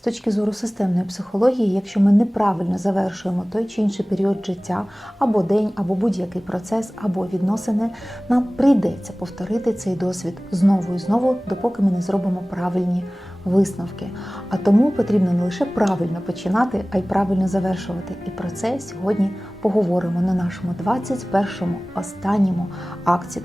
З точки зору системної психології, якщо ми неправильно завершуємо той чи інший період життя, або день, або будь-який процес, або відносини, нам прийдеться повторити цей досвід знову і знову, допоки ми не зробимо правильні висновки. А тому потрібно не лише правильно починати, а й правильно завершувати. І про це сьогодні поговоримо на нашому 21-му останньому акції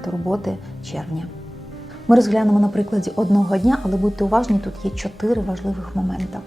турботи червня. Ми розглянемо на прикладі одного дня, але будьте уважні, тут є чотири важливих моменти.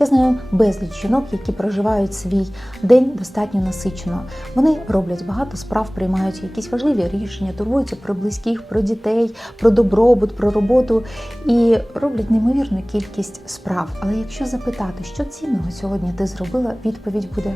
Я знаю безліч жінок, які проживають свій день достатньо насичено. Вони роблять багато справ, приймають якісь важливі рішення, турбуються про близьких, про дітей, про добробут, про роботу і роблять неймовірну кількість справ. Але якщо запитати, що цінного сьогодні ти зробила, відповідь буде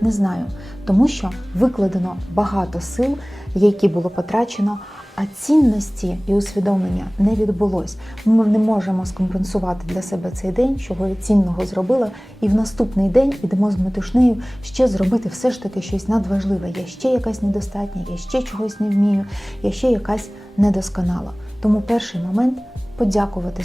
не знаю, тому що викладено багато сил, які було потрачено, а цінності і усвідомлення не відбулось. Ми не можемо скомпенсувати для себе цей день, чого я цінного зробила, і в наступний день ідемо з метушнею ще зробити все ж таки щось надважливе. Я ще якась недостатня, я ще чогось не вмію, я ще якась недосконала. Тому перший момент подякувати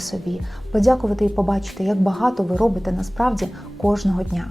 собі, подякувати і побачити, як багато ви робите насправді кожного дня.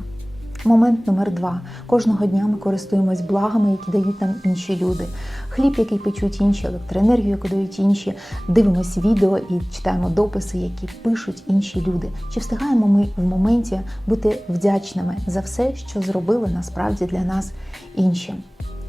Момент номер два. Кожного дня ми користуємось благами, які дають нам інші люди. Хліб, який печуть інші, електроенергію, яку дають інші, дивимось відео і читаємо дописи, які пишуть інші люди. Чи встигаємо ми в моменті бути вдячними за все, що зробили насправді для нас інші?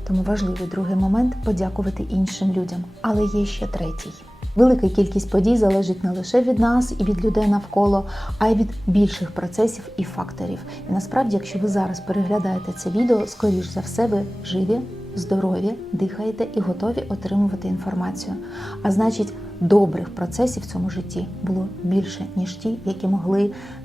Тому важливий другий момент подякувати іншим людям. Але є ще третій. Велика кількість подій залежить не лише від нас і від людей навколо, а й від більших процесів і факторів. І насправді, якщо ви зараз переглядаєте це відео, скоріш за все, ви живі, здорові, дихаєте і готові отримувати інформацію. А значить, добрих процесів в цьому житті було більше, ніж ті, які могли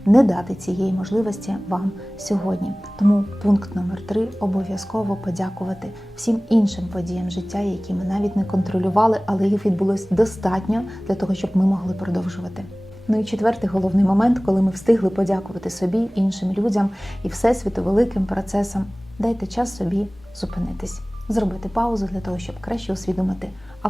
не дати цієї можливості вам сьогодні. Тому пункт номер три обов'язково подякувати всім іншим подіям життя, які ми навіть не контролювали, але їх відбулось достатньо для того, щоб ми могли продовжувати. Ну і четвертий головний момент, коли ми встигли подякувати собі, іншим людям і всесвіту великим процесам, дайте час собі зупинитись, зробити паузу для того, щоб краще усвідомити, а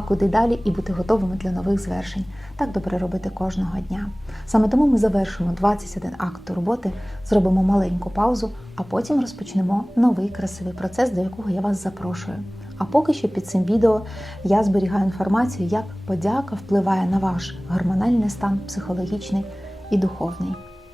куди далі і бути готовими для нових звершень. Так добре робити кожного дня. Саме тому ми завершимо 21 акт турботи, зробимо маленьку паузу, а потім розпочнемо новий красивий процес, до якого я вас запрошую. А поки що під цим відео я зберігаю інформацію, як подяка впливає на ваш гормональний стан, психологічний і духовний.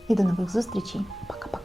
І до нових зустрічей. Пока-пока.